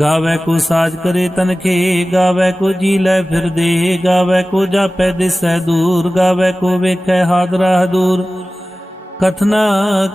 ਗਾਵੇ ਕੋ ਸਾਜ ਕਰੇ ਤਨਖੇ ਗਾਵੇ ਕੋ ਜੀ ਲੈ ਫਿਰਦੇ ਗਾਵੇ ਕੋ ਜਾਪੈ ਦਿਸੈ ਦੂਰ, ਗਾਵੇ ਕੋ ਵੇਖੈ ਹਾਦਰਾ ਦੂਰ। ਕਥਨਾ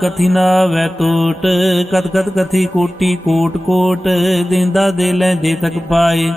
ਕਥਿਨਾ ਵੈ ਟੋਟ ਕਤ ਕਤ ਕਥੀ ਕੋਟੀ ਕੋਟ ਕੋਟ, ਦਿੰਦਾ ਦੇ ਲੈਂਦੇ ਤੱਕ ਪਾਏ।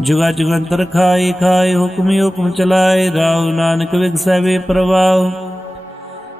ਜੁਗਾ ਜੁਗੰਤਰ ਖਾਏ ਖਾਏ ਹੁਕਮੀ ਹੁਕਮ ਚਲਾਏ ਰਾਉ ਨਾਨਕ ਵਿਗਸੈ ਵੇ ਪ੍ਰਵਾਹ।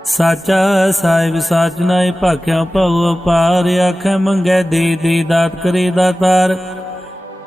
ਸਾਚਾ ਸਾਹਿਬ ਸਾਚ ਨਾਏ ਭਾਖਿਆ ਭਉ ਅਪਾਰ ਆਖੈ ਮੰਗੈ ਦੇ ਦੇ ਦਾਤ ਕਰੇ ਦਾਤਾਰ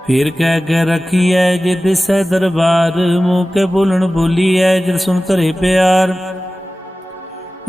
ਫਿਰ ਕਹਿ ਕੇ ਰਖੀਐ ਜੇ ਦਿਸੈ ਦਰਬਾਰ, ਮੂੰਹ ਕੇ ਬੋਲਣ ਬੋਲੀਐ ਜਿ ਸੁਨ ਧਰੇ ਪਿਆਰ।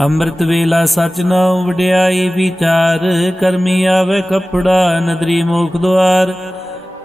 ਅੰਮ੍ਰਿਤ ਵੇਲਾ ਸਚ ਨਾਉ ਵਡਿਆਈ ਵਿਚਾਰ, ਕਰਮੀ ਆਵੇ ਕਪੜਾ ਨਦਰੀ ਮੋਖ ਦੁਆਰ।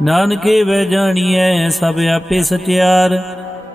ਨਾਨਕੇ ਵੈ ਜਾਣੀਐ ਸਭ ਆਪੇ ਸਚਿਆਰ।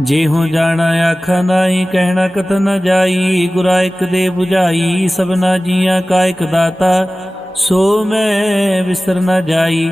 ਜੇ ਹੋ ਜਾਣਾ ਆਖਾ ਨਾਹੀ ਕਹਿਣਾ ਕਤ ਨ ਜਾਈ, ਗੁਰਾ ਇਕ ਦੇ 부ਝਾਈ ਸਭਨਾ ਜੀਆਂ ਕਾ ਇਕ ਦਾਤਾ, ਸੋ ਮੈਂ ਵਿਸਰ ਨ ਜਾਈ।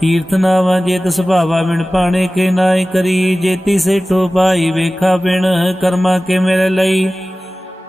ਤੀਰਥ ਨਾਵਾ ਜੇਤ ਸੁਭਾਵਾ ਬਿਨ ਪਾਣੇ ਕੇ ਨਾਈ ਕਰੀ ਜੇਤੀ ਸੇਠੋ ਪਾਈ ਵੇਖਾ ਬਿਨ ਕਰਮਾ ਕੇ ਮੇਰੇ ਲਈ।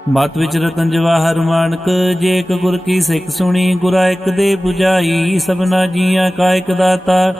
ਮਤ ਵਿੱਚ ਰਤਨ ਜਵਾਹਰ ਮਾਨਕ, ਜੇ ਇੱਕ ਗੁਰ ਕੀ ਸਿੱਖ ਸੁਣੀ, ਗੁਰਾ ਇੱਕ ਦੇ 부ਝਾਈ ਸਭਨਾ ਜੀਆਂ ਕਾ ਇਕ ਦਾਤਾ,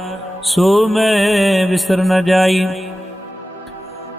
ਸੋ ਮੈਂ ਵਿਸਰ ਨ ਜਾਈ।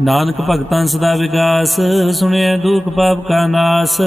ਨਾਨਕ ਭਗਤਾਂ ਸਦਾ ਵਿਗਾਸ ਸੁਣਿਆ ਦੁਖ ਪਾਪ ਕਾ ਨਾਸ।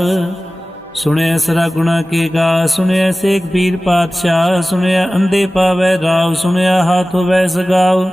ਸੁਣਿਆ ਸਰਾ ਗੁਣਾ ਕੇ ਗਾ ਸੁਣਿਆ ਸੇਖ ਪੀਰ ਪਾਤਸ਼ਾਹ ਸੁਣਿਆ ਅੰਦੇ ਪਾਵੈ ਰਾਵ ਸੁਣਿਆ ਹਾਥ ਹੋਵੇ ਸਗਾਵ।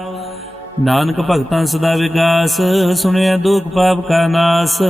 ਨਾਨਕ ਭਗਤਾਂ ਸਦਾ ਵਿਗਾਸ ਸੁਣਿਆ ਦੁਖ ਪਾਪ ਕਾ ਨਾਸ।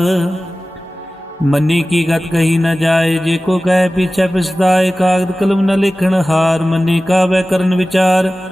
ਮੰਨੀ ਕੀ ਗਤ ਕਹੀ ਨਾ ਜਾਏ, ਜੇ ਕੋ ਕਹੇ ਪਿਛੇ ਪਿਸਦਾਏ ਕਾਗਦ ਕਲਮ ਨ ਲਿਖਣ ਹਾਰ। ਮੰਨੀ ਕਾਵੇ ਕਰਨ ਵਿਚਾਰ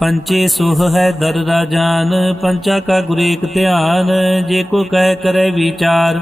ਪੰਚੇ ਸੁਹ ਹੈ ਦਰ ਰਾਜਾਨ ਪੰਚਾ ਕਾ ਗੁਰੇਕ ਧਿਆਨ, ਜੇ ਕੋ ਕਹਿ ਕਰੇ ਵਿਚਾਰ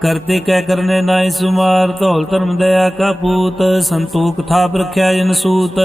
ਕਰਤੇ ਕਹਿ ਕਰਨੇ ਨਾਇ ਸੁਮਾਰ, ਧੌਲ ਧਰਮ ਦਇਆ ਕਾ ਪੂਤ, ਸੰਤੋਖ ਥਾਪ ਰਖਿਆ ਜਨ ਸੂਤ।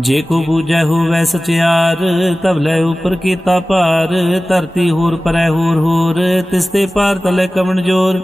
ਜੇ ਕੋ ਬੂਝੈ ਹੋਵੈ ਸਚਿਆਰ ਤਬ ਲੈ ਉਪਰ ਕੀਤਾ ਭਾਰ, ਧਰਤੀ ਹੋਰ ਪਰੈ ਹੋਰ ਹੋਰ ਤਿਸਤੇ ਪਾਰ ਤਲੇ ਕਵਣ ਜੋਰ।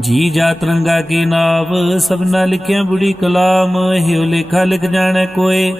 ਜੀ ਜਾ ਤਰੰਗਾ ਕੀ ਨਾਵ, ਸਭਨਾ ਲਿਖਿਆ ਬੁੜੀ ਕਲਾਮ, ਹਿਉ ਲੇਖਾ ਲਿਖ ਜਾਣੈ ਕੋਏ।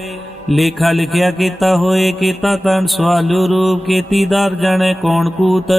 ਲੇਖਾ ਲਿਖਿਆ ਕੀਤਾ ਹੋਏ, ਕੀਤਾ ਤਨ ਸਵਾਲੂ ਰੂਪ ਕੀਤੀਦਾਰ ਜਾਣੈ ਕੌਣ ਕੂਤ।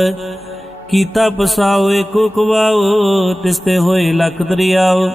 ਕੀਤਾ ਪਸਾਓ, ਏਕੋ ਕਵਾਓ, ਤਿਸਤੇ ਹੋਏ ਲਖ ਦਰਿਆਓ।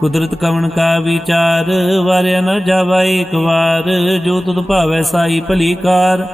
ਕੁਦਰਤ ਕਵਣ ਕਾ ਵਿਚਾਰ, ਵਾਰਿਆ ਨ ਜਾਵਾ ਏਕ ਵਾਰ। ਜੋ ਤੁਧ ਭਾਵੈ ਸਾਈ ਭਲੀ ਕਾਰ,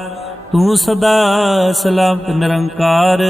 ਤੂੰ ਸਦਾ ਸਲਾਮਤ ਨਿਰੰਕਾਰ।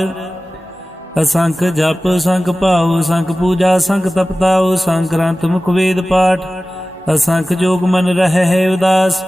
ਅਸੰਖ ਜਪ, ਸੰਖ ਭਾਉ, ਸੰਖ ਪੂਜਾ, ਸੰਖ ਤਪਤਾਉ, ਸੰਖ ਗ੍ਰੰਥ ਮੁਖ ਵੇਦ ਪਾਠ। ਅਸੰਖ ਜੋਗ ਮਨ ਰਹਿ ਹੈ ਉਦਾਸ।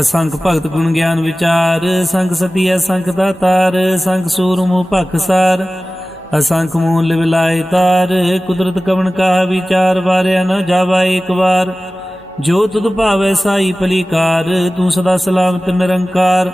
ਅਸੰਖ ਭਗਤ ਗੁਣ ਗਿਆਨ ਵਿਚਾਰ, ਸੰਖ ਸਤੀ ਅਸੰਖ ਦਾਤਾਰ ਸੰਖ ਸੂਰਮੁ ਭਖਸਾਰ ਅਸੰਖ ਮੂਲ ਵਿਲਾਇ ਤਾਰ, ਕੁਦਰਤ ਕਵਣ ਕਾ ਵਿਚਾਰ, ਵਾਰਿਆ ਨਾ ਜਾਵਾ ਏਕ ਵਾਰ। ਜੋ ਤੁਧ ਭਾਵੈ ਸਾਈ ਭਲੀਕਾਰ, ਤੂੰ ਸਦਾ ਸਲਾਮਤ ਨਿਰੰਕਾਰ।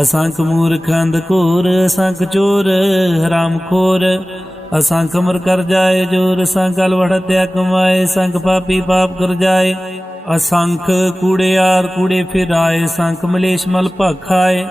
ਅਸੰਖ ਮੂਰਖ ਅੰਧਕੂਰ, ਅਸੰਖ ਚੋਰ ਹਰਾਮ ਖੋਰ ਅਸੰਖ ਮਰ ਕਰ ਜਾਏ, ਜੋਰ ਸੰਕਲ ਵੜਤਿਆ ਕਮਾਏ, ਸੰਖ ਪਾਪੀ ਪਾਪ ਕਰ ਜਾਏ। ਅਸੰਖ ਕੂੜਿਆਰ ਕੂੜੇ ਫਿਰਾਏ, ਸੰਖ ਮਲੇਸ਼ ਮਲ ਭਖਾਏ।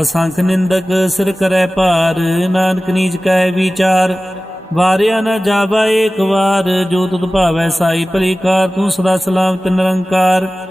ਅਸੰਖ ਨਿੰਦਕ ਸਿਰ ਕਰੈ ਭਾਰ, ਨਾਨਕ ਨੀਚ ਕੈ ਵਿਚਾਰ। ਵਾਰਿਆ ਨ ਜਾਵਾ ਏਕ ਵਾਰ, ਜੋ ਤੁਧ ਭਾਵੈ ਸਾਈ ਭਲੀਕਾਰ, ਤੂੰ ਸਦਾ ਸਲਾਮਤ ਨਿਰੰਕਾਰ।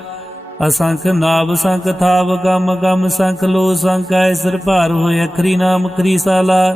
ਅਸੰਖ ਨਾਭ ਸੰਖ ਥਾਵ, ਗਮ ਗਮ, ਸੰਖ ਲੋ, ਸੰਖ ਸੰਕੈ ਸਿਰ ਭਾਰ ਹੋਏ, ਅਖਰੀ ਨਾਮ ਖਰੀ ਸਾਲਾ।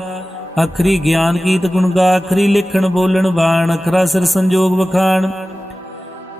ਅਖਰੀ ਗਿਆਨ ਕੀਤ ਗੁਣ ਗਾ ਅਖਰੀ ਲਿਖਣ ਬੋਲਣ ਬਾਣ ਅਖਰਾ ਸਿਰ ਸੰਜੋਗ ਵਖਾਣ।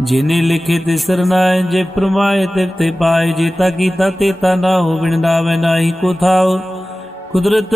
ਜਿਨੇ ਲਿਖੇ ਤੇ ਸਰਨਾਏ ਜੇ ਪ੍ਰਮਾਏ ਤੇ ਤੇ ਪਾਏ ਜੀਤਾ ਕੀਤਾ ਤੇਤਾ ਨਾ ਹੋ, ਬਿਨ ਨਾਵੇ ਨਾਹੀ ਕੋ ਥਾਉ। ਕੁਦਰਤ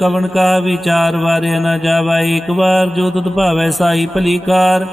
ਕਵਣ ਕਾ ਵਿਚਾਰ, ਵਾਰਿਆ ਨਾ ਜਾਵਾ ਇੱਕ ਵਾਰ ਜੋ ਤੁਧ ਭਾਵੈ ਸਾਈ ਭਲੀਕਾਰ।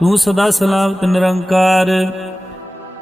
ਤੂੰ ਸਦਾ ਸਲਾਮਤ ਨਿਰੰਕਾਰ।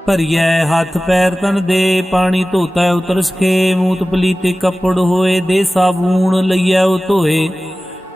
ਭਰੀਐ ਹੱਥ ਪੈਰ ਤਨ ਦੇ, ਪਾਣੀ ਧੋਤਾ ਉਤਰ ਸਖੇ ਮੂਤ ਪਲੀਤੇ ਕੱਪੜ ਹੋਏ, ਦੇ ਸਾਬੂਨ ਲਈਐ ਉਹ ਧੋਏ।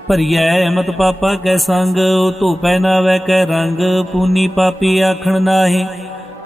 ਭਰੀਐ ਮਤ ਪਾਪਾ ਕੈ ਸੰਗ, ਉਹ ਧੋਪੈ ਨਾ ਵੈ ਕੈ ਰੰਗ, ਪੂਨੀ ਪਾਪੀ ਆਖਣ ਨਾਹੀ।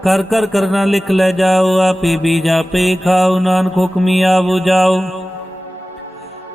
ਕਰ ਕਰ ਕਰਨਾ ਲਿਖ ਲੈ ਜਾਓ, ਆਪੇ ਵੀ ਜਾਪੇ ਖਾਓ, ਨਾਨਕ ਹੁਕਮੀ ਆਵੋ ਜਾਓ।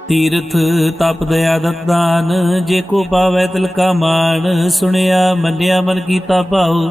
ਤੀਰਥ ਤਪ ਦਇਆ ਦਤਾਨ ਜੇ ਕੋ ਪਾਵੈ ਤਿਲ ਕਾ ਮਾਨ ਸੁਣਿਆ ਮੰਨਿਆ ਮਨ ਕੀਤਾ ਭਾਉ।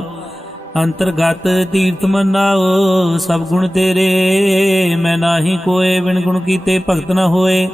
ਅੰਤਰਗਤ ਤੀਰਥ ਮਨਾਓ, ਸਭ ਗੁਣ ਤੇਰੇ। ਮੈਂ ਨਾਹੀ ਕੋਏ, ਬਿਨ ਗੁਣ ਕੀਤੇ ਭਗਤ ਨ ਹੋਏ।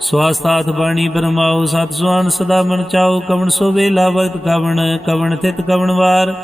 ਸਵਾਸਤਾਤ ਬਾਣੀ ਬਰਮਾਓ, ਸਤ ਸੁਆਨ ਸਦਾ ਮਨ ਚਾਓ। ਕਵਣ ਸੋ ਵੇਲਾ ਵਕਤ ਕਵਣ ਕਵਣ ਥਿਤ ਕਵਣ ਵਾਰ।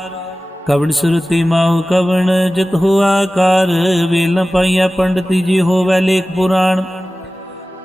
ਕਵਣ ਸੁਰਤੀ ਮਾਉ, ਕਵਣ ਜਿਤ ਹੋ ਕਾਰ ਵੇਲ ਨ ਪਾਈਆ ਪੰਡਤੀ ਜੀ ਹੋਵੇ ਲੇਖ ਪੁਰਾਣ।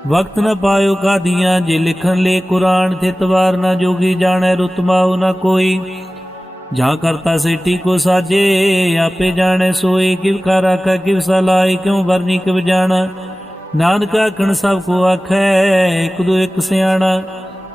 ਵਕਤ ਨ ਪਾਇਓ ਕਾਦੀਆਂ, ਜੇ ਲਿਖਣ ਲੇ ਕੁਰਾਨ। ਥਿਤ ਵਾਰ ਨਾ ਜੋਗੀ ਜਾਣੈ ਰੁਤਮਾਉ ਨਾ ਕੋਈ। ਜਾ ਕਰਤਾ ਸੇਟੀ ਕੋ ਸਾਜੇ, ਆਪੇ ਜਾਣੈ ਸੋਏ ਕਿਵ ਕਰ ਆਖੈ ਕਿਵ ਸਲਾਈ ਕਿਉ ਵਰਨੀ ਕਿਵ ਜਾਣਾ? ਨਾਨਕ ਆਖਣ ਸਭ ਕੋ ਆਖੈ, ਇਕ ਦੋ ਇਕ ਸਿਆਣਾ।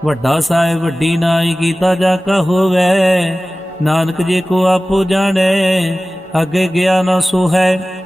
ਵੱਡਾ ਸਾਹਿਬ ਵੱਡੀ ਨਾਈ ਕੀਤਾ ਜਾ ਕਾ ਹੋਵੇ, ਨਾਨਕ ਜੇ ਕੋ ਆਪੋ ਜਾਣੈ, ਅੱਗੇ ਗਿਆ ਨਾ ਸੋ ਹੈ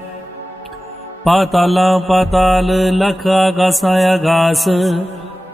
ਪਾਤਾਲਾਂ ਪਾਤਾਲ, ਲਖ ਆਗਾਸਾਂ ਆਗਾਸ।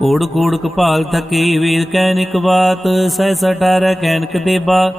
ਓੜ ਕੋੜ ਕਪਾਲ ਥਕੇ ਵੇਦ ਕੈਨਿਕ ਬਾਤ, ਸਹਿ ਸਟਾਰੈ ਕਹਿਨਕ ਦੇਬਾ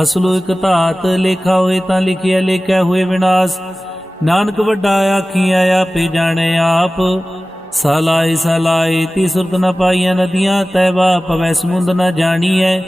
ਅਸਲੋ ਇਕ ਧਾਤ ਲੇਖਾ ਹੋਏ ਤਾਂ ਲਿਖਿਆ ਲੇਖਿਆ ਹੋਏ ਵਿਨਾਸ਼। ਨਾਨਕ ਵੱਡਾ ਆਖੀਆਂ ਆਪੇ ਜਾਣੈ ਆਪ। ਸਲਾਈ ਸਲਾਈ ਤੀ ਸੁਰਤ ਨ ਪਾਈਆਂ ਨਦੀਆਂ ਤੈਵਾ ਪਵੈ ਸਮੁੰਦ ਨ ਜਾਣੀਐ।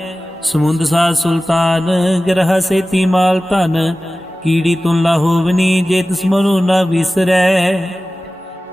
ਸਮੁੰਦ ਸਾ ਸੁਲਤਾਨ, ਗ੍ਰਹ ਸੇਤੀ ਮਾਲ ਧਨ। ਕੀੜੀ ਤੁਨ ਲਾ ਹੋਵਨੀ ਜੇ ਤਿਸ ਮਨੁ ਨ ਵਿਸਰੈ।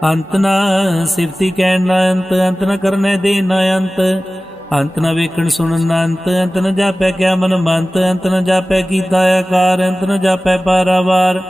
ਅੰਤ ਨਾ ਸਿਫਤੀ ਕਹਿਣ ਨਾ ਅੰਤ ਅੰਤ ਨ ਕਰਨੇ ਦੇ ਨਾ ਅੰਤ। ਅੰਤ ਨ ਵੇਖਣ ਸੁਣਨ ਅੰਤ ਅੰਤ ਨ ਜਾਪੈ ਕਿਆ ਮਨ ਮੰਤ, ਅੰਤ ਨ ਜਾਪੈ ਕੀਤਾ ਆਕਾਰ, ਅੰਤ ਨ ਜਾਪੈ ਪਾਰਾਵਾਰ।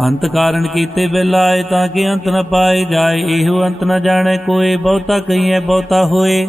ਅੰਤ ਕਾਰਨ ਕੀਤੇ ਬਿਲਾਏ ਤਾਂ ਕਿ ਅੰਤ ਨ ਪਾਏ ਜਾਏ, ਇਹੋ ਅੰਤ ਨ ਜਾਣੈ ਕੋਏ, ਬਹੁਤਾ ਕਹੀਐ, ਬਹੁਤਾ ਹੋਏ।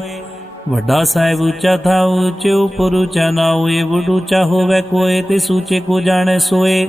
ਵੱਡਾ ਸਾਹਿਬ ਉੱਚਾ ਥਾ ਉੱਚੇ, ਉਪਰ ਉੱਚਾ ਨਾ ਹੋਏ, ਵਡ ਉੱਚਾ ਹੋਵੇ ਕੋਏ, ਤੇ ਸੂਚੇ ਕੋ ਜਾਣੈ ਸੋਏ।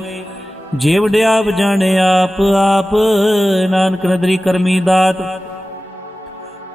ਜੇ ਵਡਿਆਪ ਜਾਣੇ ਆਪ ਆਪ ਨਾਨਕ ਨਦਰੀ ਕਰਮੀ ਦਾਤ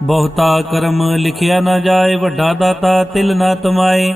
ਬਹੁਤਾ ਕਰਮ ਲਿਖਿਆ ਨਾ ਜਾਏ, ਵੱਡਾ ਦਾਤਾ ਤਿਲ ਨਾ ਤਮਾਏ।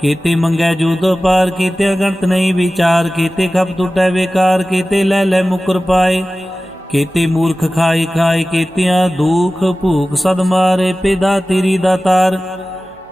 ਕੀਤੇ ਮੰਗੈ ਜੂਤ ਪਾਰ, ਕੀਤੇ ਅਗਣਤ ਨਹੀਂ ਵਿਚਾਰ, ਕੀਤੇ ਖਪ ਟੁੱਟੈ ਵੇਕਾਰ, ਕੀਤੇ ਲੈ ਲੈ ਮੁਕਰ ਪਾਏ। ਕੀਤੇ ਮੂਰਖ ਖਾਈ ਖਾਏ, ਕੀਤਿਆਂ ਦੁਖ ਭੂਖ ਸਦ ਮਾਰੇ, ਪਿਦਾ ਤੇਰੀ ਦਾਤਾਰ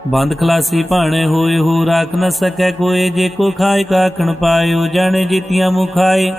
ਬੰਦ ਖਲਾਸੀ ਭਾਣੇ ਹੋਏ ਹੋ ਰਾਖ ਨ ਸਕੈ ਕੋਏ, ਜੇ ਕੋ ਖਾਇ ਕਾਖਣ ਪਾਇਓ, ਜਾਣੇ ਜੀਤੀਆਂ ਮੁਖਾਏ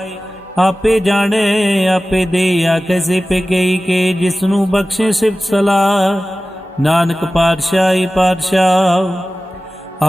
ਆਪੇ ਜਾਣੇ, ਆਪੇ ਦੇ ਆਖੇ ਪੇ ਗਈ ਕੇ ਜਿਸ ਨੂੰ ਬਖਸ਼ੇ ਸਿਫਤ ਸਲਾਹ। ਨਾਨਕ ਪਾਤਸ਼ਾਹੀ ਪਾਤਸ਼ਾਹ,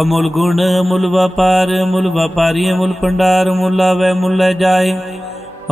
ਅਮੁੱਲ ਗੁਣ, ਅਮੁੱਲ ਵਪਾਰ, ਅਮੁੱਲ ਵਪਾਰੀ ਅਮੁੱਲ ਪੰਡਾਰ ਮੁੱਲਾ ਵੈ ਮੁੱਲ ਜਾਏ।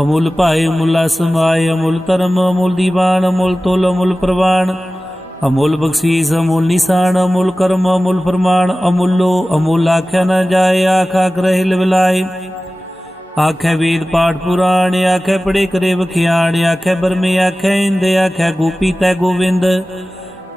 ਅਮੁੱਲ ਭਾਏ, ਅਮੁੱਲਾ ਸਮਾਏ ਅਮੁੱਲ ਧਰਮ, ਅਮੁੱਲ ਦੀਵਾਨ, ਅਮੁੱਲ ਤੋਲ, ਅਮੁੱਲ ਪ੍ਰਵਾਨ। ਅਮੁੱਲ ਬਖਸ਼ੀਸ, ਅਮੁੱਲ ਨਿਸ਼ਾਨ, ਅਮੁੱਲ ਕਰਮ, ਅਮੁੱਲ ਫਰਮਾਨ। ਅਮੁੱਲੋ ਅਮੁੱਲ ਆਖਿਆ ਨਾ ਜਾਏ, ਆਖਾ ਕਰਹਿ ਲਵਲਾਏ ਆਖੇ ਵੇਦ ਪਾਠ ਪੁਰਾਣ, ਆਖੇ ਪੜੇ ਕਰੇ ਵਖਿਆਣ, ਆਖੇ ਬਰਮੇ ਆਖੇ ਇੰਦ, ਆਖੇ ਗੋਪੀ ਤੈ ਗੋਵਿੰਦ।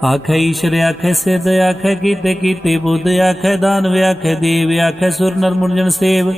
ਆਖੇ ਈਸ਼ਰ, ਆਖੇ ਸਿੱਧ, ਆਖੇ ਕੀਤੇ ਕੀਤੇ ਬੁੱਧ, ਆਖੇ ਦਾਨਵ, ਆਖੇ ਦੇਵ, ਆਖੇ ਸੁਰ ਨਰ ਮੁਰਜਨ ਸੇਵ।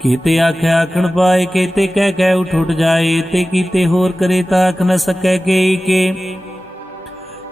ਕੀਤੇ ਆਖੇ ਆਖਣ ਪਾਏ, ਕੀਤੇ ਕਹਿ ਕਹਿ ਉਠ ਉਠ ਜਾਏ, ਤੇ ਕੀਤੇ ਹੋਰ ਕਰੇ ਤਾਂ ਆਖ ਨ ਸਕੈ ਕੇ ਕੇ।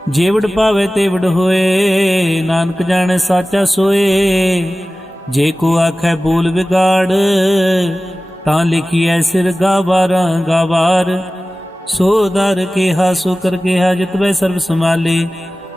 ਜੇਵੜ ਪਾਵੇ ਤੇ ਹੋਏ, ਨਾਨਕ ਜਾਣੇ ਸਾਚਾ ਸੋਏ। ਜੇ ਕੋ ਆਖੈ ਬੋਲ ਵਿਗਾੜ, ਤਾਂ ਲਿਖੀਐ ਸਿਰ ਗਾਵਾਰਾਂ ਗਾਵਾਰ। ਸੋ ਦਰ ਕਿਹਾ, ਸੋ ਕਰ ਕਿਹਾ ਜਿਤਵੇ ਸਰਬ ਸਮਾਲੇ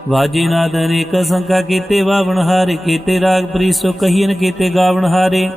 ਵਾਜੇ ਨਾਦ ਅਨੇਕ ਸੰਕਾ ਕੀਤੇ, ਵਾਵਣ ਹਾਰੇ ਕੀਤੇ, ਰਾਗ ਪ੍ਰੀਸੋ ਕਹੀਨ ਕੀਤੇ, ਗਾਵਣ ਹਾਰੇ।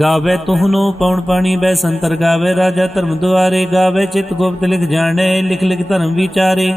ਗਾਵੇ ਤੁਹਨੋ ਪਉਣ ਪਾਣੀ, ਬੈ ਸੰਤਰ ਗਾਵੇ ਰਾਜਾ ਧਰਮ ਦੁਆਰੇ। ਗਾਵੇ ਚਿਤ ਗੁਪਤ ਲਿਖ ਜਾਣੇ, ਲਿਖ ਲਿਖ ਧਰਮ ਵਿਚਾਰੇ।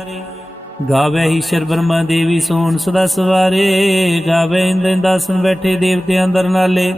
ਗਾਵੇ ਈਸ਼ਰ ਬ੍ਰਹਮਾ ਦੇਵੀ ਸੋਣ ਸਦਾ ਸਵਾਰੇ, ਗਾਵੇ ਇੰਦ ਇੰਦਾਸਨ ਬੈਠੇ ਦੇਵਤੇ ਅੰਦਰ ਨਾਲੇ।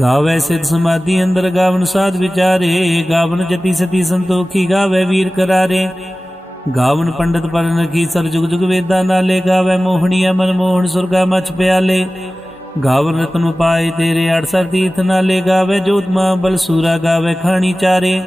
ਗਾਵੇ ਸਿਧ ਸਮਾਧੀ ਅੰਦਰ ਗਾਵਨ ਸਾਧ ਵਿਚਾਰੇ, ਗਾਵਨ ਜਤੀ ਸਤੀ ਸੰਤੋਖੀ ਗਾਵੇ ਵੀਰ ਕਰਾਰੇ। ਗਾਵਨ ਪੰਡਤ ਪਰਨ ਕੀ ਸਰ ਜੁਗ ਜੁਗ ਵੇਦਾਂ ਨਾਲੇ, ਗਾਵੇ ਮੋਹਣੀਆ ਮਨ ਮੋਹਣ ਸੁਰਗਾ ਮਛ ਪਿਆਲੇ। ਗਾਵਨ ਰਤਨ ਪਾਏ ਤੇਰੇ 68 ਤੀਰਥ ਨਾਲੇ, ਗਾਵੇ ਜੋਤਮਾ ਬਲ ਸੂਰਾ ਗਾਵੇ ਖਾਣੀ ਚਾਰੇ।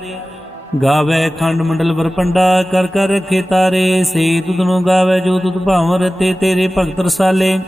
ਗਾਵੇ ਖੰਡ ਮੰਡਲ ਵਰਪੰਡਾ ਕਰ ਕਰ ਰਖੇ ਤਾਰੇ ਸੇ ਤੁਧਨੋਂ ਗਾਵੇ ਜੋ ਤੁਧ ਭਾਵ ਰਤੇ ਤੇਰੇ ਭਗਤ ਰਸਾਲੇ।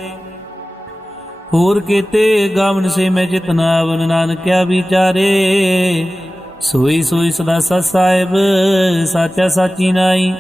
ਹੋਰ ਕੀਤੇ ਗਾਵਨ ਸੇ ਮੈਂ ਚਿਤਨਾਵਨ ਨਾਨਕਿਆ ਵਿਚਾਰੇ। ਸੋਈ ਸੋਈ ਸਦਾ ਸਤ ਸਾਹਿਬ, ਸਾਚਾ ਸਾਚੀ ਨਾਈ।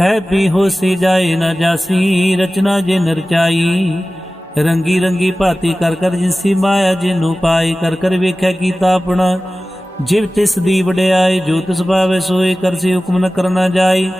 ਹੈ ਪੀ ਹੋਸੀ ਜਾਏ ਨਾ ਜਾਸੀ, ਰਚਨਾ ਜੇ ਨਰਚਾਈ ਰੰਗੀ ਰੰਗੀ ਭਾਤੀ ਕਰ ਕਰ ਜਿਨਸੀ ਮਾਇਆ ਜਿਨੂੰ ਪਾਈ, ਕਰ ਕਰ ਵੇਖਿਆ ਕੀਤਾ ਆਪਣਾ। ਜਿਵ ਤਿਸ ਦੀ ਵਡਿਆਈ, ਜੋ ਤਿਸ ਭਾਵੇ ਸੋਏ ਕਰਸੀ ਹੁਕਮ ਨ ਕਰਨਾ ਜਾਈ।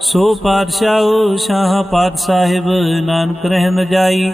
ਸੋ ਪਾਤਸ਼ਾਹ, ਸ਼ਾਹ ਪਾਤ ਸਾਹਿਬ ਨਾਨਕ ਰਹਿ ਨ ਜਾਈ।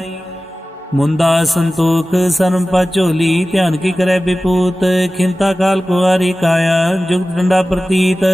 ਮੁੰਦਾ ਸੰਤੋਖ ਸਰਮ ਝੋਲੀ, ਧਿਆਨ ਕੀ ਕਰੈ ਬਿਪੂਤ। ਖਿੰਤਾ ਕਾਲ ਕੁਆਰੀ ਕਾਇਆ, ਜੁਗਤ ਡੰਡਾ ਪ੍ਰਤੀਤ।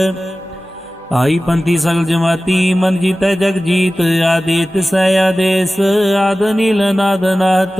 ਆਈ ਪੰਥੀ ਸਗਲ ਜਮਾਤੀ, ਮਨ ਜੀਤੈ ਜਗ ਜੀਤ। ਆਦੇਤ ਸੈ ਆਦੇਸ, ਆਦ ਨੀਲ ਨਾਦ ਨਾਤ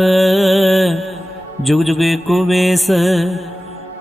ਜੁਗ ਜੁਗੇ ਏਕੋ ਵੇਸ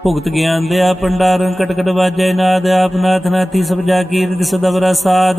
ਭੁਗਤ ਗਿਆਨ ਦਿਆ ਪੰਡਾਰਨ ਕਟਕਟ ਵਾਜੈ ਨਾਦ, ਆਪ ਨਾਥ ਨਾਥੀ ਸਭ ਜਾ ਕੀਰਤ ਸਦਵਰਾ ਸਾਧ।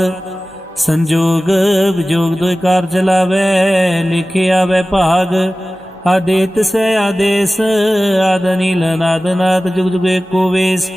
ਸੰਜੋਗ ਵਿਜੋਗ ਦੋਇ ਕਾਰ ਚਲਾਵੇ, ਲਿਖੇ ਆਵੇ ਭਾਗ। ਆਦੇਤ ਸੈ ਆਦੇਸ, ਆਦ ਨੀਲ ਨਾਦ, ਜੁਗ ਜੁਗ ਏਕੋ ਵੇਸ।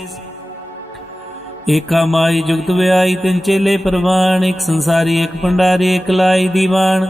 ਏਕਾ ਮਾਈ ਜੁਗਤ ਵਿਆਈ, ਤਿੰਨ ਚੇਲੇ ਪ੍ਰਵਾਨ ਇੱਕ ਸੰਸਾਰੀ, ਇੱਕ ਪੰਡਾਰੀ ਇੱਕ ਲਾਈ ਦੀਵਾਨ।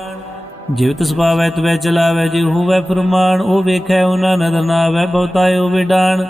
ਜਿਵਤ ਸੁਭਾਵੈ ਤਵੈ ਚਲਾਵੈ ਜੇ ਹੋਵੈ ਫਰਮਾਨ, ਉਹ ਵੇਖੈ ਉਹਨਾਂ ਨਦਰ ਨਾਵੈ ਬਹੁਤਾਇ ਉਹ ਵਿਡਾਨ।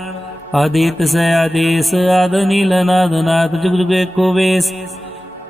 ਆਦਿਤ ਸੈ ਆਦੇਸ, ਆਦ ਨੀਲ ਨਾਦ ਨਾਦ, ਜੁਗ ਜੁਗ ਏਕੋ ਵੇਸ।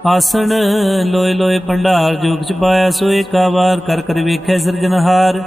ਆਸਣ ਲੋਏ ਲੋਏ ਭੰਡਾਰ ਜੋਗ ਚ ਪਾਇਆ ਸੋ ਏਕਾ ਵਾਰ, ਕਰ ਕਰ ਵੇਖੈ ਸਿਰਜਨਹਾਰ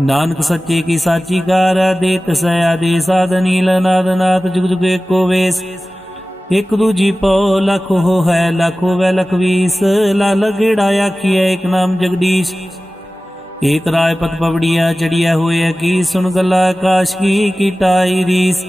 ਨਾਨਕ ਸੱਚੇ ਕੀ ਸਾਚੀ ਕਾਰ ਆਦਿਤ ਸੈ ਆਦੇਸ, ਆਦ ਨੀਲ ਨਾਦ ਨਾਦ, ਜੁਗ ਜੁਗ ਏਕੋ ਵੇਸ। ਇਕ ਦੂਜੀ ਪਉ, ਲਖ ਹੋ ਹੈ ਲਖ ਹੋਵੇ ਲਖ ਵੀਸ ਲਾਲ ਗੇੜਾ ਆਖੀਐ, ਇਕ ਨਾਮ ਜਗਦੀਸ਼। ਏਕ ਰਾਏ ਪਤ ਪਵੜੀਆ ਚੜੀਐ ਹੋਏ ਕੀ ਸੁਣ ਗੱਲਾ ਆਕਾਸ਼, ਕੀ ਕੀਟਾਈ ਰੀਸ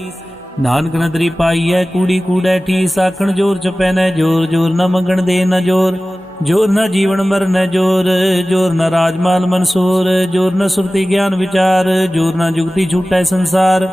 ਨਾਨਕ ਨਦਰੀ ਪਾਈਐ, ਕੂੜੀ ਕੂੜੈ ਠੀਸ ਆਖਣ ਜੋਰ ਚ ਪੈਨੈ, ਜੋਰ ਜੋਰ ਨ ਮੰਗਣ ਦੇ ਨ ਜੋਰ ਜੋਰ ਨ ਜੀਵਨ ਮਰਨ ਜੋਰ ਜੋਰ ਨ ਰਾਜਮਾਲ ਮਨਸੂਰ, ਜੋਰ ਨਾ ਸੁਰਤੀ ਗਿਆਨ ਵਿਚਾਰ, ਜੋਰ ਨਾ ਜੁਗਤੀ ਛੂਟੈ ਸੰਸਾਰ।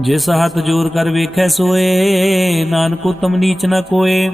ਜਿਸ ਹੱਥ ਜੋਰ ਕਰ ਵੇਖੈ ਸੋਏ, ਨਾਨਕ ਉਤਮ ਨੀਚ ਨਾ ਕੋਏ।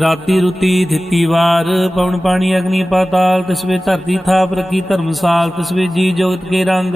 ਰਾਤੀ ਰੁਤੀ ਦਿੱਤੀ ਵਾਰ, ਪਵਨ ਪਾਣੀ, ਅਗਨੀ ਪਾਤਾਲ ਤਿਸਵੇ ਧਰਤੀ ਥਾਪ ਰਖੀ ਧਰਮਸਾਲ ਤਿਸਵੇ ਜੀ ਜੋਗਤ ਕੇ ਰੰਗ।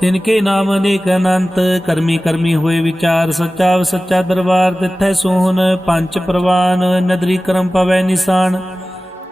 ਤਿਨ ਕੇ ਨਾਮ ਅਨੇਕ ਅਨੰਤ, ਕਰਮੀ ਕਰਮੀ ਹੋਏ ਵਿਚਾਰ, ਸੱਚਾ ਵ ਸੱਚਾ ਦਰਬਾਰ, ਤਿੱਥੈ ਸੋਹਨ ਪੰਜ ਪ੍ਰਵਾਨ, ਨਦਰੀ ਕਰਮ ਪਵੈ ਨਿਸ਼ਾਨ।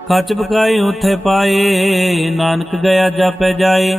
ਖਚ ਪਕਾਏ ਉਥੇ ਪਾਏ, ਨਾਨਕ ਗਿਆ ਜਾਪੈ ਜਾਏ।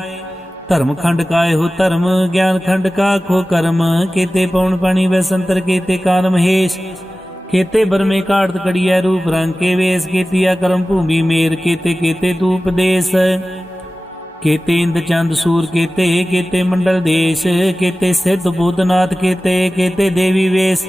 ਧਰਮ ਖੰਡ ਕਾਏ ਹੋ ਧਰਮ, ਗਿਆਨ ਖੰਡ ਕਾ ਖੋ ਕਰਮ, ਕੀਤੇ ਪਉਣ ਪਾਣੀ ਵੈ ਸੰਤਰ, ਕੀਤੇ ਕਾਨ ਮਹੇਸ਼। ਕੇਤੇ ਬਰਮੇ ਘਾੜਤ ਕੜੀਐ ਰੂਪ ਰੰਗ ਕੇ ਵੇਸ ਕੀਤੀਆ ਕਰਮ ਭੂਮੀ ਮੇਰ ਕੇਤੇ ਕੇਤੇ ਤੂ ਉਪਦੇਸ ਕੇਤੇ ਇੰਦ ਚੰਦ ਸੂਰ ਕੇਤੇ ਕੇਤੇ ਮੰਡਲ ਦੇਸ਼। ਕੇਤੇ ਸਿੱਧ ਬੋਧਨਾਥ ਕੇਤੇ ਕੇਤੇ ਦੇਵੀ ਵੇਸ।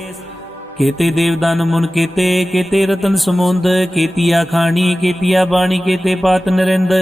ਕੇਤੇ ਦੇਵਦਾਨ ਮੁਨ ਕੇਤੇ ਕੇਤੇ ਰਤਨ ਸਮੁੰਦ। ਕੇਤੀਆ ਖਾਣੀ ਕੇਤੀਆ ਬਾਣੀ ਕੇਤੇ ਪਾਤ ਨਰਿੰਦ।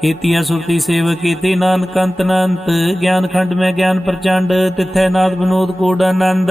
ਕੇਤੀਆ ਸੁਰਤੀ ਸੇਵ ਕੇਤੇ ਨਾਨਕ ਅੰਤ ਅਨੰਤ। ਗਿਆਨ ਖੰਡ ਮੈਂ ਗਿਆਨ ਪ੍ਰਚੰਡ, ਤਿਥੈ ਨਾਦ ਬਨੋਦ ਕੋਡ ਆਨੰਦ।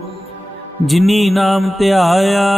ਜਿਨੀ ਨਾਮ ਧਿਆਇਆ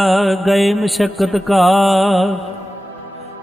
ਗਏ ਮਸ਼ਕਤ ਕਾ।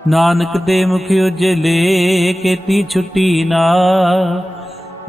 ਨਾਨਕ ਦੇ ਮੁਖ ਉਜਲੇ ਕੀਤੀ ਛੁੱਟੀ ਨਾ।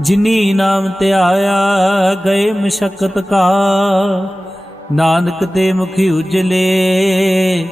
ਜਿਨੀ ਨਾਮ ਧਿਆਇਆ ਗਏ ਮਸ਼ਕਤ ਕਾ। ਨਾਨਕ ਦੇ ਮੁਖ ਉਜਲੇ